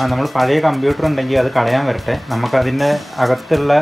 നമ്മൾ പഴയ കമ്പ്യൂട്ടർ ഉണ്ടെങ്കിൽ അത് കളയാൻ വരട്ടെ. നമുക്ക് അതിന്റെ അകത്തുള്ള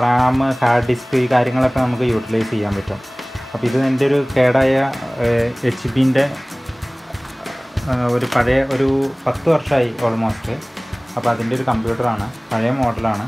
റാം ഹാർഡ് ഡിസ്ക് ഈ കാര്യങ്ങളൊക്കെ നമുക്ക് യൂട്ടിലൈസ് ചെയ്യാൻ പറ്റും. അപ്പോൾ ഇത് എന്റെ ഒരു കേടായ എച്ച് പിന്റെ ഒരു പഴയ ഒരു പത്ത് വർഷമായി ഓൾമോസ്റ്റ് അപ്പോൾ അതിന്റെ ഒരു കമ്പ്യൂട്ടറാണ് പഴയ മോഡലാണ്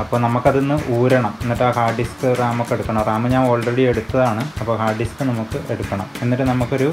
അപ്പോൾ നമുക്കതിന്ന് ഊരണം. എന്നിട്ട് ആ ഹാർഡ് ഡിസ്ക് റാമൊക്കെ എടുക്കണം. റാം ഞാൻ ഓൾറെഡി എടുത്തതാണ്. അപ്പോൾ ഹാർഡ് ഡിസ്ക് നമുക്ക് എടുക്കണം. എന്നിട്ട് നമുക്കൊരു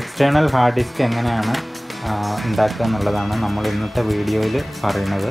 എക്സ്റ്റേണൽ ഹാർഡ് ഡിസ്ക് എങ്ങനെയാണ് ആ, ഉണ്ടാക്കുക എന്നുള്ളതാണ് നമ്മൾ ഇന്നത്തെ വീഡിയോയിൽ പറയുന്നത്.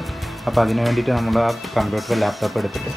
അപ്പോൾ അതിന് വേണ്ടിയിട്ട് നമ്മൾ ആ കമ്പ്യൂട്ടർ ലാപ്ടോപ്പ് എടുത്തിട്ട്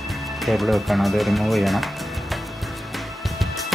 ടേബിൾ വെക്കണം. അത് റിമൂവ് ചെയ്യണം.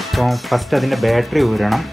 അപ്പോൾ ഫസ്റ്റ് അതിന്റെ ബാറ്ററി ഊരണം.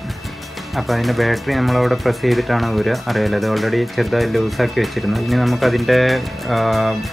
അപ്പോൾ അതിന്റെ ബാറ്ററി നമ്മളവിടെ പ്രസ് ചെയ്തിട്ടാണ് ഊരുക അറിയാലോ അത് ഓൾറെഡി ചെറുതായി ലൂസാക്കി വെച്ചിരുന്നു. ഇനി നമുക്കതിന്റെ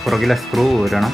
പുറകിലെ സ്ക്രൂ ഊരണം.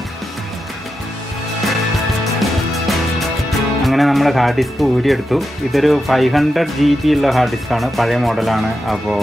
അങ്ങനെ നമ്മൾ ഹാർഡ് ഡിസ്ക് ഊരിയെടുത്തു. ഇതൊരു ഫൈവ് ഹൺഡ്രഡ് ജി ബി ഉള്ള ഹാർഡ് ഡിസ്ക്കാണ് പഴയ മോഡലാണ്. അപ്പോൾ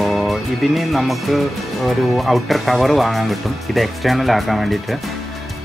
ഇതിന് നമുക്ക് ഒരു ഔട്ടർ കവർ വാങ്ങാൻ കിട്ടും. ഇത് എക്സ്റ്റേണൽ ആക്കാൻ വേണ്ടിയിട്ട്.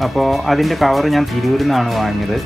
അപ്പോൾ അതിന്റെ കവർ ഞാൻ തിരൂരിൽ നിന്നാണ് വാങ്ങിയത്.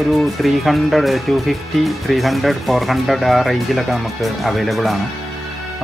ഒരു three hundred two fifty three hundred four hundred ആ റേഞ്ചിലൊക്കെ നമുക്ക് അവൈലബിൾ ആണ്.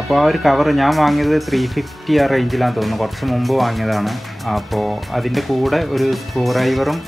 അപ്പോൾ ആ ഒരു കവർ ഞാൻ വാങ്ങിയത് ത്രീ ഫിഫ്റ്റി ആ റേഞ്ചിലാണെന്ന് തോന്നുന്നു. കുറച്ച് മുമ്പ് വാങ്ങിയതാണ്. അപ്പോൾ അതിന്റെ കൂടെ ഒരു സ്ക്രൂ ഡ്രൈവറും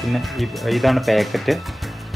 പിന്നെ ഇതാണ് പാക്കറ്റ്.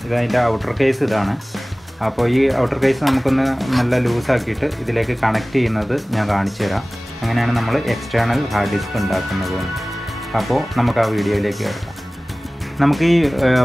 ഇതതിന്റെ ഔട്ടർ കേസ് ഇതാണ്. അപ്പോൾ ഈ ഔട്ടർ കേസ് നമുക്കൊന്ന് നല്ല ലൂസാക്കിയിട്ട് ഇതിലേക്ക് കണക്ട് ചെയ്യുന്നത് ഞാൻ കാണിച്ചു തരാം. അങ്ങനെയാണ് നമ്മൾ എക്സ്റ്റേണൽ ഹാർഡ് ഡിസ്ക് ഉണ്ടാക്കുന്നത്. അപ്പോൾ നമുക്ക് ആ വീഡിയോയിലേക്ക് കിടക്കാം നമുക്ക് ഈ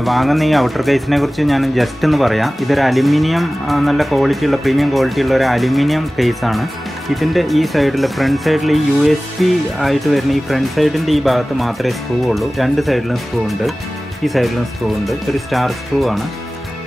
വാങ്ങുന്ന ഈ ഔട്ടർ കേസിനെ കുറിച്ച് ഞാൻ ജസ്റ്റ് ഒന്ന് പറയാം. ഇതൊരു അലുമിനിയം നല്ല ക്വാളിറ്റിയുള്ള പ്രീമിയം ക്വാളിറ്റിയുള്ള ഒരു അലുമിനിയം കേസാണ് ഇതിന്റെ ഈ സൈഡിൽ ഫ്രണ്ട് സൈഡിൽ ഈ യു എസ് പി ആയിട്ട് വരുന്ന ഈ ഫ്രണ്ട് സൈഡിന്റെ ഈ ഭാഗത്ത് മാത്രമേ സ്ക്രൂ ഉള്ളൂ. രണ്ട് സൈഡിലും സ്ക്രൂ ഉണ്ട്. ഈ സൈഡിലും സ്ക്രൂ ഉണ്ട്. ഒരു സ്റ്റാർ സ്ക്രൂ ആണ്.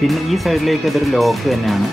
പിന്നെ ഈ സൈഡിലേക്ക് ഇതൊരു ലോക്ക് തന്നെയാണ്.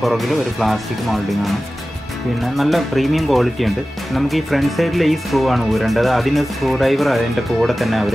പുറകിൽ ഒരു പ്ലാസ്റ്റിക് മോൾഡിംഗ് ആണ്. പിന്നെ നല്ല പ്രീമിയം ക്വാളിറ്റി ഉണ്ട്. നമുക്ക് ഈ ഫ്രണ്ട് സൈഡിൽ ഈ സ്ക്രൂ ആണ് ഊരേണ്ടത്. അതിന് സ്ക്രൂ ഡ്രൈവർ അതിന്റെ കൂടെ തന്നെ അവർ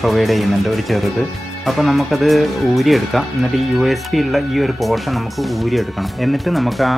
പ്രൊവൈഡ് ചെയ്യുന്നുണ്ട് ഒരു ചെറുത്. അപ്പോൾ നമുക്കത് ഊരിയെടുക്കാം. എന്നിട്ട് ഈ യു എസ് പി ഉള്ള ഈ ഒരു പോർഷൻ നമുക്ക് ഊരിയെടുക്കണം. എന്നിട്ട് നമുക്ക് ആ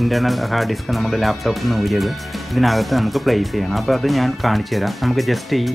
ഇന്റേർണൽ ഹാർഡ് ഡിസ്ക് നമ്മുടെ ലാപ്ടോപ്പിൽ നിന്ന് ഊരിയത് ഇതിനകത്ത് നമുക്ക് പ്ലേസ് ചെയ്യണം. അപ്പോൾ അത് ഞാൻ കാണിച്ചു തരാം നമുക്ക് ജസ്റ്റ് ഈ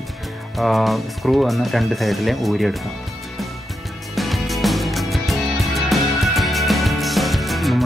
സ്ക്രൂ ഒന്ന് രണ്ട് സൈഡിലെ ഊരിയെടുക്കാം.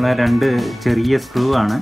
നമ്മളെ രണ്ട് ചെറിയ സ്ക്രൂ ആണ്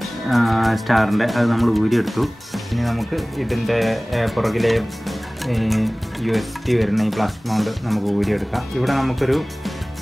സ്റ്റാറിന്റെ അത് നമ്മൾ ഊരിയെടുത്തു. ഇനി നമുക്ക് ഇതിന്റെ പുറകിലെ യു എസ് ടി വരുന്ന ഈ പ്ലാസ്റ്റിക് മൗണ്ട് നമുക്ക് ഊരിയെടുക്കാം. ഇവിടെ നമുക്കൊരു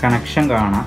കണക്ഷൻ കാണാം.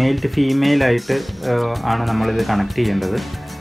മെയിൽ ടു ഫീമെയിൽ ആയിട്ട് ആണ് നമ്മളിത് കണക്ട് ചെയ്യേണ്ടത്.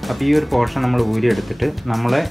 അപ്പോൾ ഈ ഒരു പോർഷൻ നമ്മൾ ഊരിയെടുത്തിട്ട് നമ്മളെ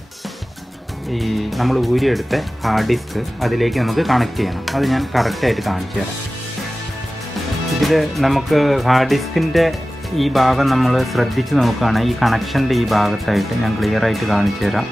ഈ നമ്മൾ ഊരിയെടുത്ത ഹാർഡ് ഡിസ്ക് അതിലേക്ക് നമുക്ക് കണക്ട് ചെയ്യണം. അത് ഞാൻ കറക്റ്റായിട്ട് കാണിച്ചു തരാം. ഇതിൽ നമുക്ക് ഹാർഡ് ഡിസ്കിന്റെ ഈ ഭാഗം നമ്മൾ ശ്രദ്ധിച്ച് നോക്കുകയാണെങ്കിൽ ഈ കണക്ഷന്റെ ഈ ഭാഗത്തായിട്ട് ഞാൻ ക്ലിയർ ആയിട്ട് കാണിച്ചു തരാം.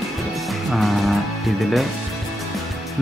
ഇതിൽ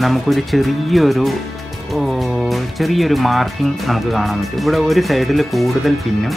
നമുക്കൊരു ചെറിയൊരു ചെറിയൊരു മാർക്കിംഗ് നമുക്ക് കാണാൻ പറ്റും. ഇവിടെ ഒരു സൈഡിൽ കൂടുതൽ പിന്നും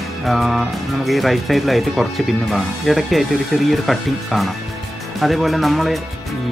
നമുക്ക് ഈ റൈറ്റ് സൈഡിലായിട്ട് കുറച്ച് പിന്നും കാണാം. ഇടയ്ക്കായിട്ട് ഒരു ചെറിയൊരു കട്ടിങ് കാണാം. അതേപോലെ നമ്മൾ ഈ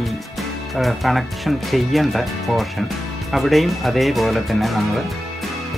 കണക്ഷൻ ചെയ്യേണ്ട പോർഷൻ അവിടെയും അതേപോലെ തന്നെ നമ്മൾ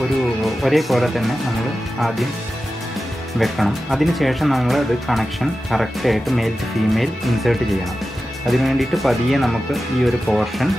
ഒരു ഒരേപോലെ തന്നെ നമ്മൾ ആദ്യം വെക്കണം. അതിനുശേഷം നമ്മൾ അത് കണക്ഷൻ കറക്റ്റായിട്ട് മെയിൽ ടു ഫീമെയിൽ ഇൻസേർട്ട് ചെയ്യണം. അതിന് വേണ്ടിയിട്ട് പതിയെ നമുക്ക് ഈ ഒരു പോർഷൻ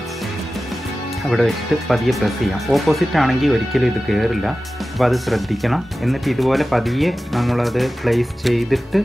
അവിടെ വെച്ചിട്ട് പതിയെ പ്രസ് ചെയ്യാം. ഓപ്പോസിറ്റ് ആണെങ്കിൽ ഒരിക്കലും ഇത് കയറില്ല അപ്പോൾ അത് ശ്രദ്ധിക്കണം. എന്നിട്ട് ഇതുപോലെ പതിയെ നമ്മളത് പ്ലേസ് ചെയ്തിട്ട്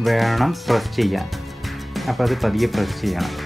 വേണം പ്രസ് ചെയ്യാൻ. അപ്പോൾ അത് പതിയെ പ്രസ് ചെയ്യണം.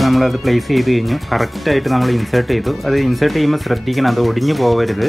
ഇപ്പോൾ നമ്മളത് പ്ലേസ് ചെയ്ത് കഴിഞ്ഞു. കറക്റ്റായിട്ട് നമ്മൾ ഇൻസേർട്ട് ചെയ്തു. അത് ഇൻസേർട്ട് ചെയ്യുമ്പോൾ ശ്രദ്ധിക്കണം. അത് ഒടിഞ്ഞു പോകരുത്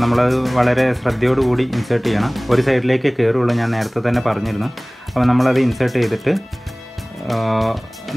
നമ്മളത് വളരെ ശ്രദ്ധയോടുകൂടി ഇൻസേർട്ട് ചെയ്യണം. ഒരു സൈഡിലേക്ക് കയറുള്ളൂ ഞാൻ നേരത്തെ തന്നെ പറഞ്ഞിരുന്നു. അപ്പോൾ നമ്മളത് ഇൻസേർട്ട് ചെയ്തിട്ട്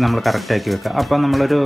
നമ്മൾ കറക്റ്റാക്കി വെക്കുക. അപ്പോൾ നമ്മളൊരു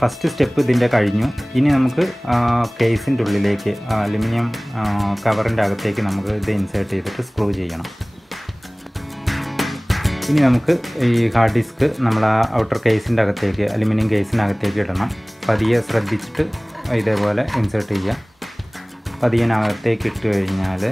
ഫസ്റ്റ് സ്റ്റെപ്പ് ഇതിന്റെ കഴിഞ്ഞു. ഇനി നമുക്ക് കേസിന്റെ ഉള്ളിലേക്ക് അലുമിനിയം കവറിന്റെ അകത്തേക്ക് നമുക്ക് ഇത് ഇൻസേർട്ട് ചെയ്തിട്ട് സ്ക്രൂ ചെയ്യണം. ഇനി നമുക്ക് ഈ ഹാർഡ് ഡിസ്ക് നമ്മൾ ആ ഔട്ടർ കേസിന്റെ അകത്തേക്ക് അലുമിനിയം കേസിനകത്തേക്ക് ഇടണം. പതിയെ ശ്രദ്ധിച്ചിട്ട് ഇതേപോലെ ഇൻസേർട്ട് ചെയ്യുക. പതിയനകത്തേക്ക് ഇട്ട് കഴിഞ്ഞാൽ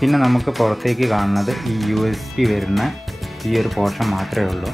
പിന്നെ നമുക്ക് പുറത്തേക്ക് കാണുന്നത് ഈ യു എസ് പി വരുന്ന ഈ ഒരു പോർഷൻ മാത്രമേ ഉള്ളൂ.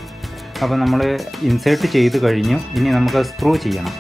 അപ്പോൾ നമ്മൾ ഇൻസേർട്ട് ചെയ്ത് കഴിഞ്ഞു. ഇനി നമുക്ക് സ്ക്രൂ ചെയ്യണം.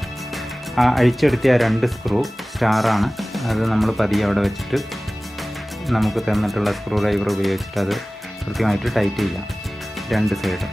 ആ അഴിച്ചെടുത്തിയ രണ്ട് സ്ക്രൂ സ്റ്റാറാണ് അത് നമ്മൾ പതിയെ അവിടെ വെച്ചിട്ട് നമുക്ക് തന്നിട്ടുള്ള സ്ക്രൂ ഡ്രൈവർ ഉപയോഗിച്ചിട്ട് അത് കൃത്യമായിട്ട് ടൈറ്റ് ചെയ്യാം രണ്ട് സൈഡ്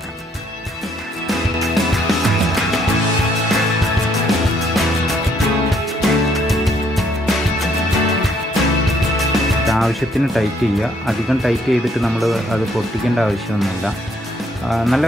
ആവശ്യത്തിന് ടൈറ്റ് ചെയ്യുക അധികം ടൈറ്റ് ചെയ്തിട്ട് നമ്മൾ അത് പൊട്ടിക്കേണ്ട ആവശ്യമൊന്നുമില്ല. നല്ല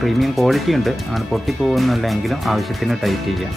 പ്രീമിയം ക്വാളിറ്റി ഉണ്ട്. അങ്ങനെ പൊട്ടിപ്പോകുന്നില്ല എങ്കിലും ആവശ്യത്തിന് ടൈറ്റ് ചെയ്യുക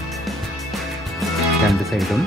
രണ്ട് സൈഡും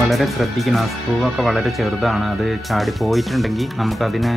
വളരെ ശ്രദ്ധിക്കണം. ആ സ്ക്രൂ ഒക്കെ വളരെ ചെറുതാണ്. അത് ചാടി പോയിട്ടുണ്ടെങ്കിൽ നമുക്കതിന്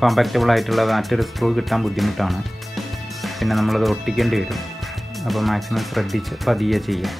കോമ്പാക്റ്റബിൾ ആയിട്ടുള്ള മറ്റൊരു സ്ക്രൂ കിട്ടാൻ ബുദ്ധിമുട്ടാണ്. പിന്നെ നമ്മളത് ഒട്ടിക്കേണ്ടി വരും. അപ്പോൾ മാക്സിമം ശ്രദ്ധിച്ച് പതിയെ ചെയ്യാം.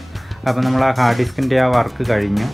അപ്പോൾ നമ്മൾ ആ ഹാർഡ് ഡിസ്കിന്റെ ആ വർക്ക് കഴിഞ്ഞു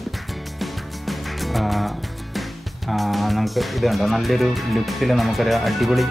നമുക്ക് ഇത് കണ്ടോ? നല്ലൊരു ലുക്കിൽ നമുക്കൊരു അടിപൊളി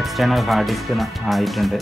എക്സ്റ്റേണൽ ഹാർഡ് ഡിസ്ക് ആയിട്ടുണ്ട്.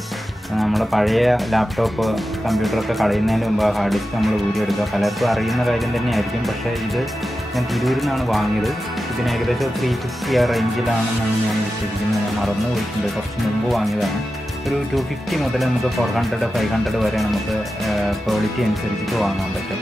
നമ്മൾ പഴയ ലാപ്ടോപ്പ് കമ്പ്യൂട്ടറൊക്കെ കളയുന്നതിന് മുമ്പ് ആ ഹാർഡ് ഡിസ്ക് നമ്മൾ ഊരിയെടുക്കുക. പലർക്കും അറിയുന്ന കാര്യം തന്നെയായിരിക്കും. പക്ഷേ ഇത് ഞാൻ തിരൂരിൽ നിന്നാണ് വാങ്ങിയത്. ഇതിന് ഏകദേശം ത്രീ ഫിഫ്റ്റി ആ റേഞ്ചിലാണെന്നാണ് ഞാൻ വിശ്വസിക്കുന്നത്. ഞാൻ മറന്നു പോയിട്ടുണ്ട്. കുറച്ച് മുമ്പ് വാങ്ങിയതാണ്. ഒരു ടു ഫിഫ്റ്റി മുതൽ നമുക്ക് ഫോർ ഹൺഡ്രഡ് ഫൈവ് ഹൺഡ്രഡ് വരെ നമുക്ക് ക്വാളിറ്റി അനുസരിച്ചിട്ട് വാങ്ങാൻ പറ്റും.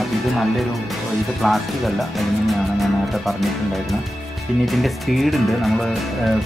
അപ്പോൾ ഇത് നല്ലൊരു ഇത് പ്ലാസ്റ്റിക് അല്ല. അലുമിനിയാണ് ഞാൻ നേരത്തെ പറഞ്ഞിട്ടുണ്ടായിരുന്നു. പിന്നെ ഇതിന്റെ സ്പീഡ് ഉണ്ട്. നമ്മൾ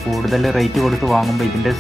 കൂടുതൽ റേറ്റ് കൊടുത്ത് വാങ്ങുമ്പോൾ ഇതിന്റെ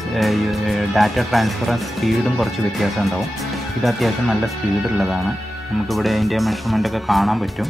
ഡാറ്റ ട്രാൻസ്ഫറൻസ് സ്പീഡും കുറച്ച് വ്യത്യാസം ഉണ്ടാവും. ഇത് അത്യാവശ്യം നല്ല സ്പീഡ് ഉള്ളതാണ്. നമുക്കിവിടെ അതിന്റെ മെഷർമെന്റ് ഒക്കെ കാണാൻ പറ്റും.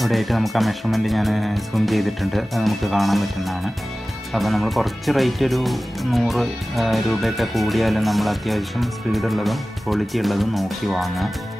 ഇവിടെയായിട്ട് നമുക്ക് ആ മെഷർമെന്റ് ഞാൻ സൂം ചെയ്തിട്ടുണ്ട്. അത് നമുക്ക് കാണാൻ പറ്റുന്നതാണ്. അപ്പോൾ നമ്മൾ കുറച്ച് റേറ്റ് ഒരു നൂറ് രൂപയൊക്കെ കൂടിയാലും നമ്മൾ അത്യാവശ്യം സ്പീഡുള്ളതും ക്വാളിറ്റി ഉള്ളതും നോക്കി വാങ്ങുക.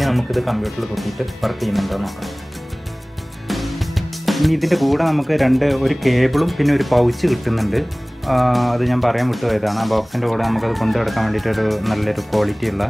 ഇനി നമുക്കിത് കമ്പ്യൂട്ടറിൽ കുത്തിയിട്ട് വർക്ക് ചെയ്യുന്നുണ്ടോ നോക്കാം. ഇനി ഇതിന്റെ കൂടെ നമുക്ക് രണ്ട് ഒരു കേബിളും പിന്നെ ഒരു പൗച്ച് കിട്ടുന്നുണ്ട്. അത് ഞാൻ പറയാൻ വിട്ടുപോയതാണ്. ആ ബോക്സിന്റെ കൂടെ നമുക്കത് കൊണ്ടു കിടക്കാൻ വേണ്ടിയിട്ടൊരു നല്ലൊരു ക്വാളിറ്റി ഉള്ള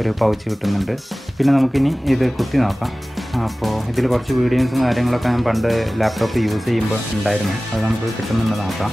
ഒരു പൗച്ച് കിട്ടുന്നുണ്ട്. പിന്നെ നമുക്കിനി ഇത് കുത്തി നോക്കാം. അപ്പോൾ ഇതിൽ കുറച്ച് വീഡിയോസും കാര്യങ്ങളൊക്കെ ഞാൻ പണ്ട് ലാപ്ടോപ്പ് യൂസ് ചെയ്യുമ്പോൾ ഉണ്ടായിരുന്നു. അത് നമുക്ക് കിട്ടുന്നുണ്ട് നോക്കാം.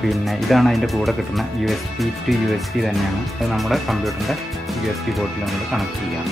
പിന്നെ ഇതാണ് അതിന്റെ കൂടെ കിട്ടുന്ന U S B to U S B തന്നെയാണ്. അത് നമ്മുടെ കമ്പ്യൂട്ടറിന്റെ യു എസ് പി ബോട്ടിൽ നമ്മൾ കണക്ട് ചെയ്യാം.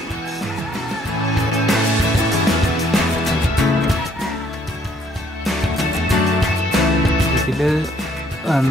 ഇതിൽ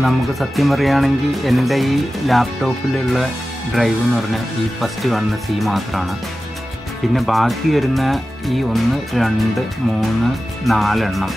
നമുക്ക് സത്യം പറയുകയാണെങ്കിൽ എന്റെ ഈ ലാപ്ടോപ്പിലുള്ള ഡ്രൈവ് എന്ന് പറഞ്ഞാൽ ഈ ഫസ്റ്റ് കാണുന്ന സി മാത്രമാണ് പിന്നെ ബാക്കി വരുന്ന ഈ ഒന്ന് രണ്ട് മൂന്ന് നാലെണ്ണം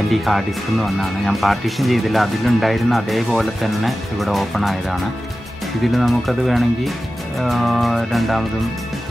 എന്റെ ഈ ഹാർഡ് ഡിസ്ക് എന്ന് വന്നാണ്. ഞാൻ പാർട്ടീഷൻ ചെയ്തില്ല. അതിലുണ്ടായിരുന്ന അതേപോലെ തന്നെ ഇവിടെ ഓപ്പൺ ആയതാണ്. ഇതിൽ നമുക്കത് വേണമെങ്കിൽ രണ്ടാമതും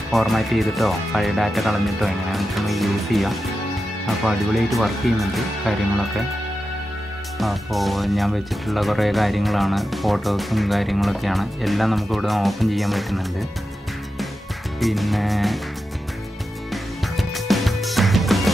ഫോർമാറ്റ് ചെയ്തിട്ടോ പഴയ ഡാറ്റ കളഞ്ഞിട്ടോ എങ്ങനെയാണെന്ന് വെച്ചാൽ യൂസ് ചെയ്യാം. അപ്പോൾ അടിപൊളിയായിട്ട് വർക്ക് ചെയ്യുന്നുണ്ട് കാര്യങ്ങളൊക്കെ. അപ്പോൾ ഞാൻ വെച്ചിട്ടുള്ള കുറേ കാര്യങ്ങളാണ് ഫോട്ടോസും കാര്യങ്ങളൊക്കെയാണ്. എല്ലാം നമുക്ക് ഇവിടെ ഓപ്പൺ ചെയ്യാൻ പറ്റുന്നുണ്ട്. പിന്നെ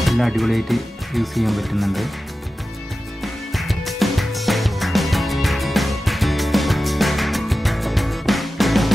എല്ലാം അടിപൊളിയായിട്ട് യൂസ് ചെയ്യാൻ പറ്റുന്നുണ്ട്.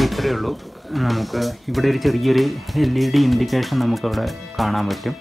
ഇത്രയേ ഉള്ളൂ. നമുക്ക് ഇവിടെ ഒരു ചെറിയൊരു എൽ ഇ ഡി ഇൻഡിക്കേഷൻ നമുക്കവിടെ കാണാൻ പറ്റും.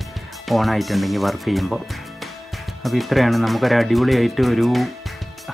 ഓൺ ആയിട്ടുണ്ടെങ്കിൽ വർക്ക് ചെയ്യുമ്പോൾ. അപ്പോൾ ഇത്രയാണ്. നമുക്കൊരു അടിപൊളിയായിട്ട് ഒരു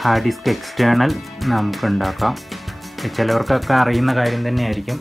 ഹാർഡ് ഡിസ്ക് എക്സ്റ്റേണൽ നമുക്ക് ഉണ്ടാക്കാം ചിലവർക്കൊക്കെ അറിയുന്ന കാര്യം തന്നെയായിരിക്കും.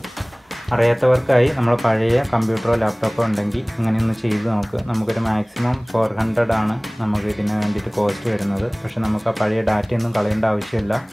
അറിയാത്തവർക്കായി നമ്മൾ പഴയ കമ്പ്യൂട്ടറോ ലാപ്ടോപ്പോ ഉണ്ടെങ്കിൽ ഇങ്ങനെയൊന്ന് ചെയ്ത് നോക്ക്. നമുക്കൊരു മാക്സിമം ഫോർ ഹൺഡ്രഡ് ആണ് നമുക്ക് ഇതിന് വേണ്ടിയിട്ട് കോസ്റ്റ് വരുന്നത്. പക്ഷെ നമുക്ക് ആ പഴയ ഡാറ്റയൊന്നും കളയേണ്ട ആവശ്യമില്ല.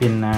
പിന്നെ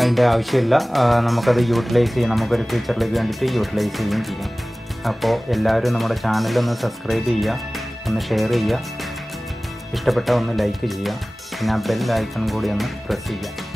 അതിന്റെ ആവശ്യമില്ല. നമുക്കത് യൂട്ടിലൈസ് ചെയ്യാം. നമുക്കൊരു ഫ്യൂച്ചറിലേക്ക് വേണ്ടിയിട്ട് യൂട്ടിലൈസ് ചെയ്യുകയും ചെയ്യാം. അപ്പോൾ എല്ലാവരും നമ്മുടെ ചാനലൊന്ന് സബ്സ്ക്രൈബ് ചെയ്യുക. ഒന്ന് ഷെയർ ചെയ്യുക. ഇഷ്ടപ്പെട്ട ഒന്ന് ലൈക്ക് ചെയ്യുക. പിന്നെ ആ ബെൽ ഐക്കൺ കൂടി ഒന്ന് പ്രസ് ചെയ്യുക.